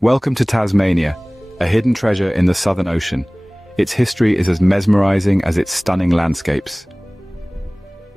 Welcome to Tasmania, a hidden treasure in the Southern Ocean. Its history is as mesmerizing as its stunning landscapes.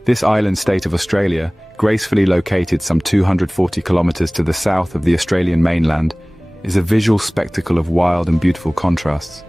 This island state of Australia, gracefully located some 240 kilometers to the south of the Australian mainland, is a visual spectacle of wild and beautiful contrasts.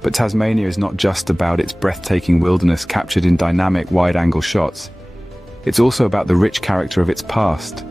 But Tasmania is not just about its breathtaking wilderness captured in dynamic wide-angle shots. It's also about the rich character of its past,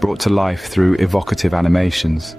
brought to life through evocative animations.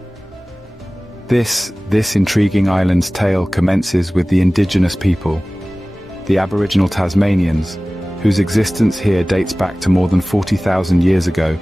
This, this intriguing island's tale commences with the indigenous people, the Aboriginal Tasmanians, whose existence here dates back to more than 40,000 years ago,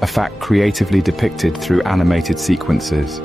a fact creatively depicted through animated sequences.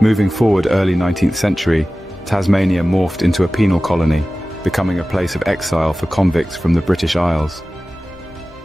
Moving forward early 19th century, Tasmania morphed into a penal colony, becoming a place of exile for convicts from the British Isles.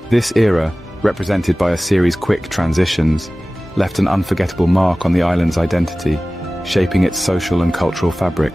This era, represented by a series quick transitions, left an unforgettable mark on the island's identity, shaping its social and cultural fabric.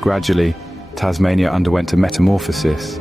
Gradually, Tasmania underwent a metamorphosis,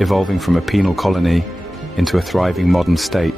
evolving from a penal colony into a thriving modern state,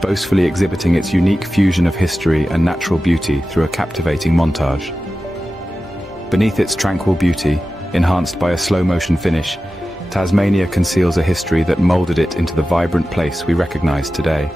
boastfully exhibiting its unique fusion of history and natural beauty through a captivating montage. Beneath its tranquil beauty, enhanced by a slow-motion finish, Tasmania conceals a history that molded it into the vibrant place we recognize today.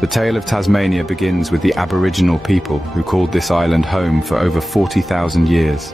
The tale of Tasmania begins with the Aboriginal people who called this island home for over 40,000 years.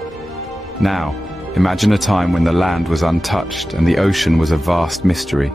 Now, imagine a time when the land was untouched and the ocean was a vast mystery.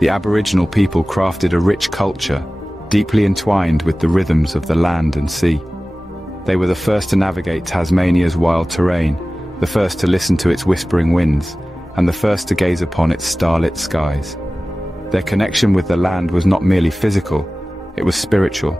The Aboriginal people crafted a rich culture, deeply entwined with the rhythms of the land and sea. They were the first to navigate Tasmania's wild terrain, the first to listen to its whispering winds, and the first to gaze upon its starlit skies. Their connection with the land was not merely physical, it was spiritual.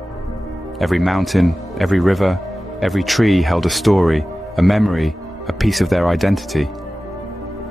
Every mountain, every river, every tree held a story, a memory, a piece of their identity.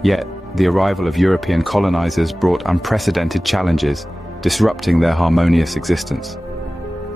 Yet, the arrival of European colonizers brought unprecedented challenges, disrupting their harmonious existence.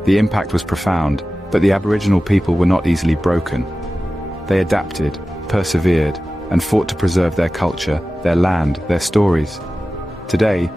The impact was profound, but the Aboriginal people were not easily broken. They adapted, persevered, and fought to preserve their culture, their land, their stories. Today,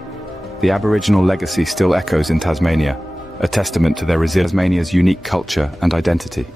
the Aboriginal legacy still echoes in Tasmania, a testament to their resilience, Tasmania's unique culture and identity.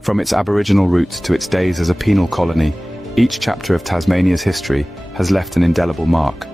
From its Aboriginal roots to its days as a penal colony, each chapter of Tasmania's history has left an indelible mark.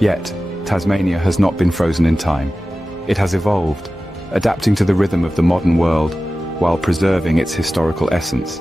Yet, Tasmania has not been frozen in time. It has evolved, adapting to the rhythm of the modern world while preserving its historical essence.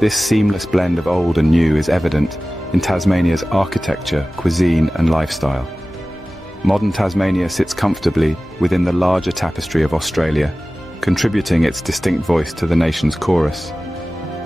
This seamless blend of old and new is evident in Tasmania's architecture, cuisine and lifestyle. Modern Tasmania sits comfortably within the larger tapestry of Australia, contributing its distinct voice to the nation's chorus.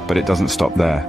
But it doesn't stop there.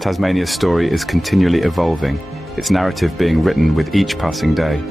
Tasmania's story is continually evolving, its narrative being written with each passing day.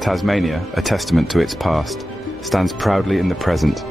Tasmania, a testament to its past, stands proudly in the present,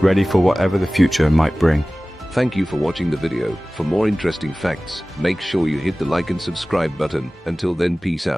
ready for whatever the future might bring. Thank you for watching the video. For more interesting facts, make sure you hit the like and subscribe button. Until then, peace out.